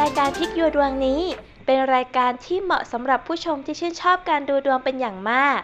รายการพลิกยัวดวงนี้ เป็นรายการที่เหมาะสำหรับผู้ชมที่ชื่นชอบการดูดวงเป็นอย่างมาก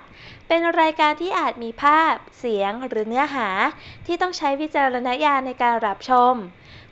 เป็นรายการที่อาจมีภาพ เสียงหรือเนื้อหา ที่ต้องใช้วิจารณญาณในการรับชม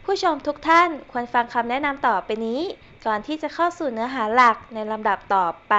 ผู้ชมทุกท่านควรฟังคำแนะนำต่อไปนี้ ก่อนที่จะเข้าสู่เนื้อหาหลักในลำดับต่อไป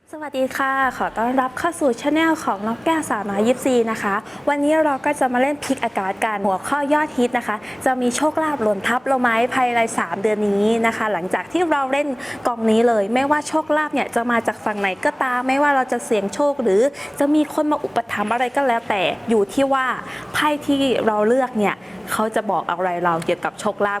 สวัสดีค่ะ ขอต้อนรับเข้าสู่ช anel ของน้องแก้วสาวน้อยยิปซีนะคะ วันนี้เราก็จะมาเล่นพลิกอากาศกัน หัวข้อยอดฮิตนะคะ จะมีโชคลาภหล่นทับเราไหมภายใน 3 เดือนนี้นะคะ หลังจากที่เราเล่นกองนี้เลย ไม่ว่าโชคลาภเนี่ยจะมาจากฝั่งไหนก็ตาม ไม่ว่าเราจะเสี่ยงโชคหรือจะมีคนมาอุปถัมภ์อะไรก็แล้วแต่ อยู่ที่ว่าไพ่ที่เราเลือกเนี่ยเขาจะบอกอะไรเราเกี่ยวกับโชคลาภ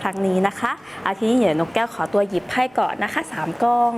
ครั้งนี้นะคะอาทีนี้เดี๋ยวนกแก้วขอตัวหยิบไพ่ก่อนนะคะสามกอง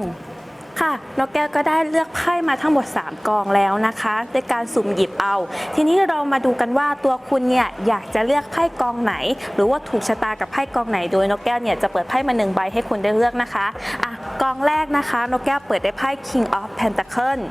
ค่ะนกแก้วก็ได้เลือกไพ่มาทั้งหมด 3 กองแล้วนะคะในการสุ่มหยิบเอา ทีนี้เรามาดูกันว่าตัวคุณเนี่ยอยากจะเลือกไพ่กองไหน หรือว่าถูกชะตากับไพ่กองไหน โดยนกแก้วเนี่ยจะเปิดไพ่มาหนึ่งใบให้คุณได้เลือกนะคะอะกองแรกนะคะ นกแก้วเปิดได้ไพ่ King of Pentacle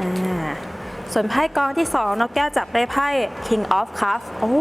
อ่าส่วนไพ่กองที่ 2 นกแก้วจับได้ไพ่ King of Cups โอ้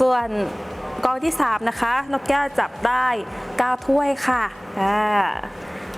ส่วนกองที่ 3 นะคะ นกแก้วจับได้ 9 ถ้วยค่ะอ่า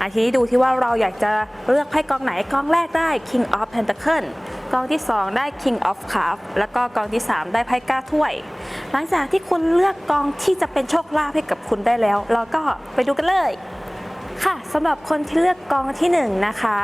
อาทีนี้ดูที่ว่าเราอยากจะเลือกไพ่กองไหนกองแรกได้ King of Pentacle กองที่ 2 ได้ King of Cups แล้วก็กองที่ 3 ได้ไพ่ก้าถ้วย หลังจากที่คุณเลือกกองที่จะเป็นโชคลาภให้กับคุณได้แล้ว เราก็ไปดูกันเลยค่ะสำหรับคนที่เลือกกองที่1นะคะ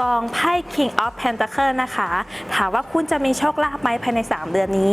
กองไพ่ King of Pentacle นะคะ ถามว่าคุณจะมีโชคลาภไหมภายใน 3 เดือนนี้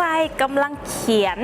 ใครกำลังเขียน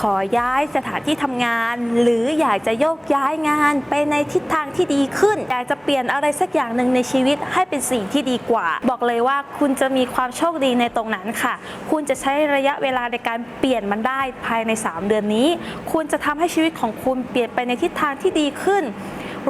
ขอย้ายสถานที่ทำงาน หรืออยากจะโยกย้ายงานไปในทิศทางที่ดีขึ้น อยากจะเปลี่ยนอะไรสักอย่างหนึ่งในชีวิตให้เป็นสิ่งที่ดีกว่า บอกเลยว่าคุณจะมีความโชคดีในตรงนั้นค่ะ คุณจะใช้ระยะเวลาในการเปลี่ยนมันได้ภายใน 3 เดือนนี้ คุณจะทำให้ชีวิตของคุณเปลี่ยนไปในทิศทางที่ดีขึ้น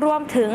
รวมถึง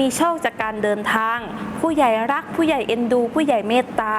มีโชคจากการเดินทาง ผู้ใหญ่รักผู้ใหญ่เอ็นดู ผู้ใหญ่เมตตา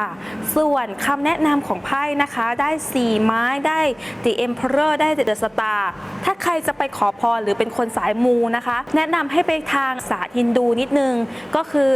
ส่วนคำแนะนำของไพ่นะคะ ได้ 4 ไม้ได้ The Emperor ได้ The Star ถ้าใครจะไปขอพรหรือเป็นคนสายมูนะคะ แนะนำให้ไปทางศาสตร์ฮินดูนิดนึง ก็คือ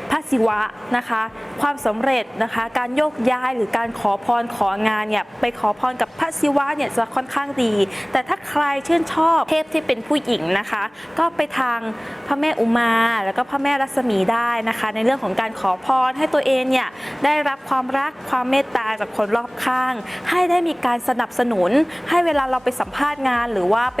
พระศิวะนะคะ ความสำเร็จนะคะ การโยกย้ายหรือการขอพรของานเนี่ยไปขอพรกับพระศิวะเนี่ยจะค่อนข้างดี แต่ถ้าใครชื่นชอบเทพที่เป็นผู้หญิงนะคะ ก็ไปทางพระแม่อุมา แล้วก็พระแม่รัศมีได้นะคะ ในเรื่องของการขอพรให้ตัวเองเนี่ยได้รับความรักความเมตตาจากคนรอบข้าง ให้ได้มีการสนับสนุน ให้เวลาเราไปสัมภาษณ์งาน หรือว่าไป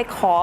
ขอ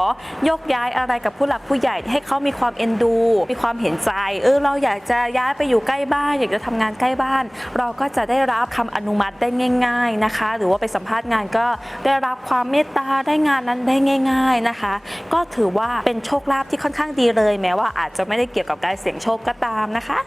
ยกย้ายอะไรกับผู้หลักผู้ใหญ่ ให้เขามีความเอ็นดู มีความเห็นใจเออเราอยากจะย้ายไปอยู่ใกล้บ้าน อยากจะทำงานใกล้บ้าน เราก็จะได้รับคำอนุมัติได้ง่าย ๆนะคะ หรือว่าไปสัมภาษณ์งานก็ได้รับความเมตตาได้งานนั้นได้ง่าย ๆนะคะ ก็ถือว่าเป็นโชคลาภที่ค่อนข้างดีเลยแม้ว่าว่าอาจจะไม่ได้เกี่ยวกับการเสี่ยงโชคก็ตามนะคะ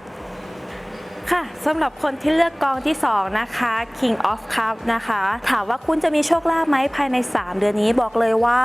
ค่ะสำหรับคนที่เลือกกองที่ 2 นะคะ King of Cup นะคะ ถามว่าคุณจะมีโชคลาภไหมภายใน 3 เดือนนี้บอกเลยว่า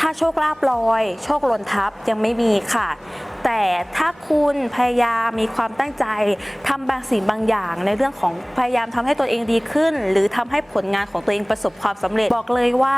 ถ้าโชคลาภลอย โชคหล่นทับยังไม่มีค่ะ แต่ถ้าคุณพยายามมีความตั้งใจทำบางสิ่งบางอย่าง ในเรื่องของพยายามทำให้ตัวเองดีขึ้น หรือทำให้ผลงานของตัวเองประสบความสำเร็จบอกเลยว่า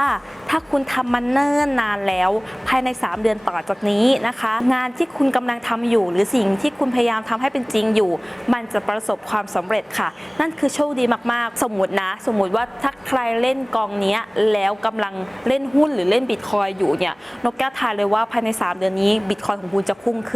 ถ้าคุณทำมันเนิ่นนานแล้ว ภายใน 3 เดือนต่อจากนี้นะคะ งานที่คุณกำลังทำอยู่ หรือสิ่งที่คุณพยายามทำให้เป็นจริงอยู่ มันจะประสบความสำเร็จค่ะ นั่นคือโชคดีมากๆ สมมตินะ สมมติว่าถ้าใครเล่นกองนี้แล้วกำลังเล่นหุ้นหรือเล่นบิตคอยอยู่เนี่ยนกแก้วทายเลยว่าภายใน 3 เดือนนี้บิตคอยของคุณจะพุ่งขึ้น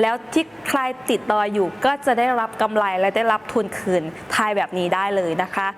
แล้วที่ใครติดดอยอยู่ก็จะได้รับกำไรและได้รับทุนคืนทายแบบนี้ได้เลยนะคะ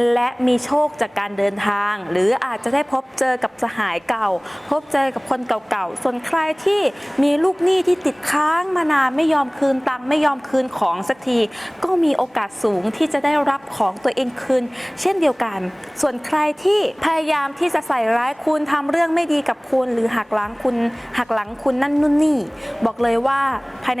และมีโชคจากการเดินทาง หรืออาจจะได้พบเจอกับสหายเก่า พบเจอกับคนเก่าๆ ส่วนใครที่มีลูกหนี้ที่ติดค้างมานานไม่ยอมคืนตังค์ไม่ยอมคืนของสักที ก็มีโอกาสสูงที่จะได้รับของตัวเองคืน เช่นเดียวกัน ส่วนใครที่พยายามที่จะใส่ร้ายคุณทำเรื่องไม่ดีกับคุณ หรือหักหลังคุณหักหลังคุณนั่นนู่นนี่ บอกเลยว่าภายใน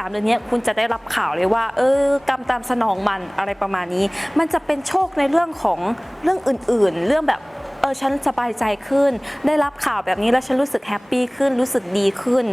3 เดือนนี้คุณจะได้รับข่าวเลยว่า เออกรรมตามสนองมันอะไรประมาณนี้ มันจะเป็นโชคในเรื่องของเรื่องอื่น ๆ เรื่องแบบเออฉันสบายใจขึ้น ได้รับข่าวแบบนี้แล้วฉันรู้สึกแฮปปี้ขึ้นรู้สึกดีขึ้น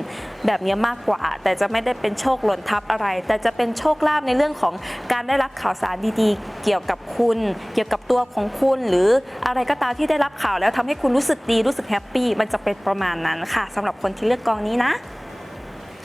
แบบนี้มากกว่า แต่จะไม่ได้เป็นโชคหล่นทับอะไร แต่จะเป็นโชคลาภในเรื่องของการได้รับข่าวสารดีๆ เกี่ยวกับคุณ เกี่ยวกับตัวของคุณ หรืออะไรก็ตามที่ได้รับข่าวแล้วทำให้คุณรู้สึกดีรู้สึกแฮปปี้มันจะเป็นประมาณนั้นค่ะสำหรับคนที่เลือกกองนี้นะ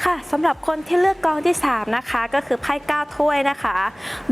ค่ะสำหรับคนที่เลือกกองที่ 3 นะคะ ก็คือไพ่เก้าถ้วยนะคะ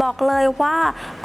บอกเลยว่า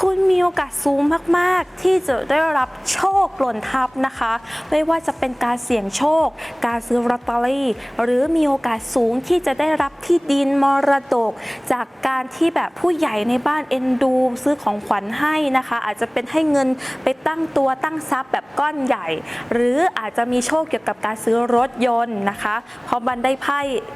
คุณมีโอกาสสูงมากๆ ที่จะได้รับโชคหล่นทับนะคะ ไม่ว่าจะเป็นการเสี่ยงโชค การซื้อลอตเตอรี่ หรือมีโอกาสสูงที่จะได้รับที่ดินมรดก จากการที่แบบผู้ใหญ่ในบ้านเอ็นดู ซื้อของขวัญให้นะคะ อาจจะเป็นให้เงินไปตั้งตัวตั้งทรัพย์แบบก้อนใหญ่ หรืออาจจะมีโชคเกี่ยวกับการซื้อรถยนต์นะคะเพราะมันได้ไพ่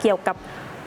เกี่ยวกับ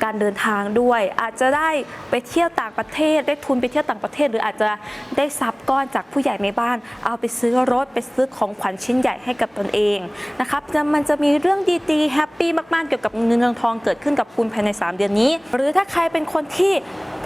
การเดินทางด้วย อาจจะได้ไปเที่ยวต่างประเทศ ได้ทุนไปเที่ยวต่างประเทศ หรืออาจจะได้ทรัพย์ ก้อนจากผู้ใหญ่ในบ้าน เอาไปซื้อรถไปซื้อของขวัญชิ้นใหญ่ให้กับตนเองนะครับจะมันจะมีเรื่องดีๆแฮปปี้มากๆเกี่ยวกับเงินเงินทองเกิดขึ้นกับคุณภายใน 3 เดือนนี้ หรือถ้าใครเป็นคนที่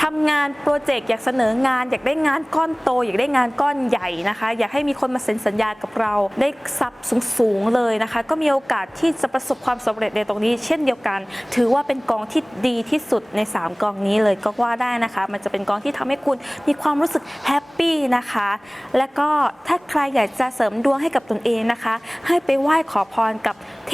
ทำงานโปรเจกต์อยากเสนองาน อยากได้งานก้อนโต อยากได้งานก้อนใหญ่นะคะ อยากให้มีคนมาเซ็นสัญญากับเรา ได้ทรัพย์สูงๆเลยนะคะ ก็มีโอกาสที่จะประสบความสำเร็จในตรงนี้ เช่นเดียวกัน ถือว่าเป็นกองที่ดีที่สุดใน 3 กองนี้เลยก็ว่าได้นะคะ มันจะเป็นกองที่ทำให้คุณมีความรู้สึกแฮป ปี้นะคะ และก็ถ้าใครอยากจะเสริมดวงให้กับตนเองนะคะ ให้ไปไหว้ขอพรกับเท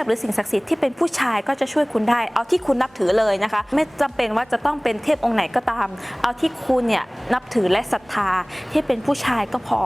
พหรือสิ่งศักดิ์สิทธิ์ที่เป็นผู้ชายก็จะช่วยคุณได้ เอาที่คุณนับถือเลยนะคะ ไม่จำเป็นว่าจะต้องเป็นเทพองค์ไหนก็ตาม เอาที่คุณเนี่ยนับถือและศรัทธาที่เป็นผู้ชายก็พอ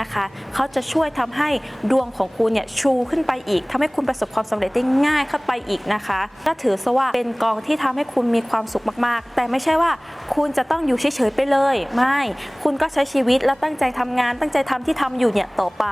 นะคะเขาจะช่วยทำให้ดวงของคุณเนี่ยชูขึ้นไปอีกทำให้คุณประสบความสำเร็จได้ง่ายเข้าไปอีกนะคะก็ถือซะว่าเป็นกองที่ทำให้คุณมีความสุขมาก ๆ แต่ไม่ใช่ว่าคุณจะต้องอยู่เฉยๆไปเลย ไม่ คุณก็ใช้ชีวิตแล้วตั้งใจทำงาน ตั้งใจทำที่ทำอยู่เนี่ยต่อไป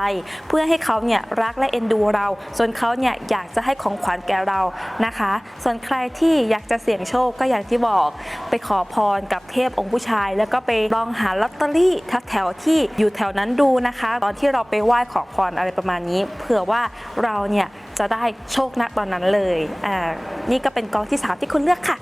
เพื่อให้เขาเนี่ยรักและเอ็นดูเรา ส่วนเขาเนี่ยอยากจะให้ของขวัญแก่เรานะคะ ส่วนใครที่อยากจะเสี่ยงโชคก็อย่างที่บอก ไปขอพรกับเทพองค์ผู้ชาย แล้วก็ไปลองหาลอตเตอรี่แถวที่อยู่แถวนั้นดูนะคะ ตอนที่เราไปไหว้ขอพรอะไรประมาณนี้ เผื่อว่าเราเนี่ยจะได้โชคณตอนนั้นเลยอ่านี่ก็เป็นกองที่สามที่คุณเลือกค่ะ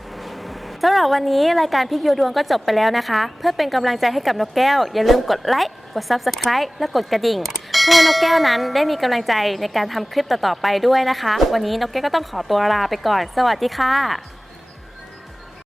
ำหรับวันนี้รายการพิกโยดวงก็จบไปแล้วนะคะ เพื่อเป็นกำลังใจให้กับนกแก้ว อย่าลืมกดไลค์กด Subscribe และกดกระดิ่ง เพื่อนกแก้วนั้นได้มีกำลังใจในการทำคลิปต่อๆไปด้วยนะคะ วันนี้นกแก้วก็ต้องขอตัวลาไปก่อน สวัสดีค่ะ